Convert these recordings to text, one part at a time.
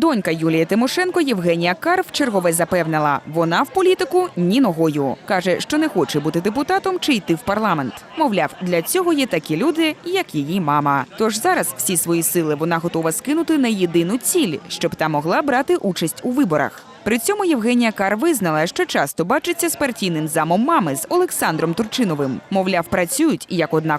Донька Юлії Тимошенко Євгенія Кар чергове запевнила, вона в політику ні ногою. каже, що не хоче бути депутатом чи йти в парламент. Мовляв, для цього є такі люди, як її мама. Тож зараз всі свої сили вона готова скинути на єдину ціль, щоб та могла брати участь у виборах. При цьому Євгенія Кар визнала, що часто бачиться з партійним замом мами з Олександром Турчиновим. Мовляв, працюють як одна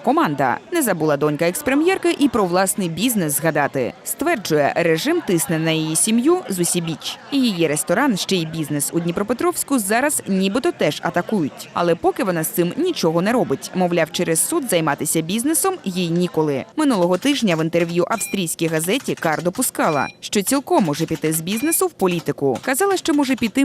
команда. Не забула донька експрем'єрки і про власний бізнес згадати. Стверджує, режим тисне на її сім'ю з усібіч. І її ресторан, ще й бізнес у Дніпропетровську зараз нібито теж атакують. Але поки вона з цим нічого не робить. Мовляв, через суд займатися бізнесом їй ніколи. Минулого тижня в інтерв'ю австрійській газеті Кар допускала, що цілком може піти з бізнесу в політику. Казала, що може піти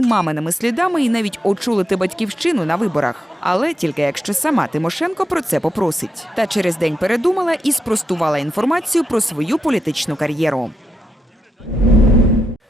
маминими слідами і навіть очолити батьківщину на виборах. Але тільки якщо сама Тимошенко про це попросить. Та через день передумала і спростувала інформацію про свою політичну кар'єру.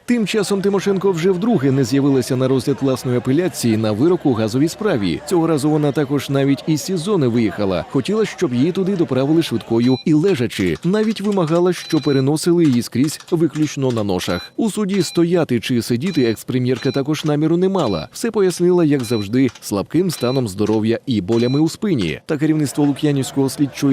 Тим часом Тимошенко вже вдруге не з'явилася на розгляд власної апеляції на вирок у газовій справі. Цього разу вона також навіть із СІЗО не виїхала. Хотіла, щоб її туди доправили швидкою і лежачи. Навіть вимагала, що переносили її скрізь виключно на ношах. У суді стояти чи сидіти екс-прем'єрка також наміру не мала. Все пояснила, як завжди, слабким станом здоров'я і болями у спині. Та керівництво Лук'янівського слідчого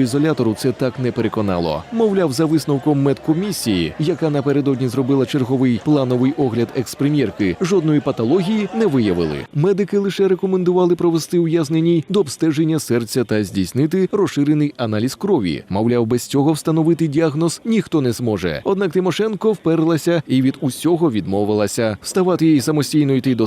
ізолятору це так не переконало. Мовляв, за висновком медкомісії, яка напередодні зробила черговий плановий огляд екс-прем'єрки, жодної патології не виявили. Медики лише рекомендували провести ув'язненій до обстеження серця та здійснити розширений аналіз крові. Мовляв, без цього встановити діагноз ніхто не зможе. Однак Тимошенко вперлася і від усього відмовилася. Вставати їй самостійно йти до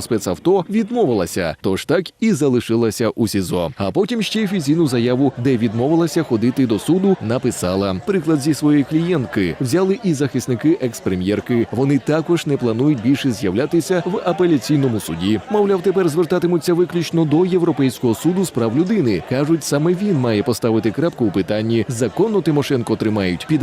спецавто відмовилася, тож так і залишилася у СІЗО. А потім ще й офіційну заяву, де відмовилася ходити до суду, написала. Приклад зі своєї клієнтки взяли і захисники екс-прем'єрки. Вони також не планують більше з'являтися в апеляційному суді. Мовляв, тепер звертатимуться виключно до Європейського суду з прав людини. кажуть, саме він має поставити крапку у питанні, законно Тимошенко тримають під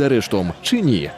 арештом чи ні.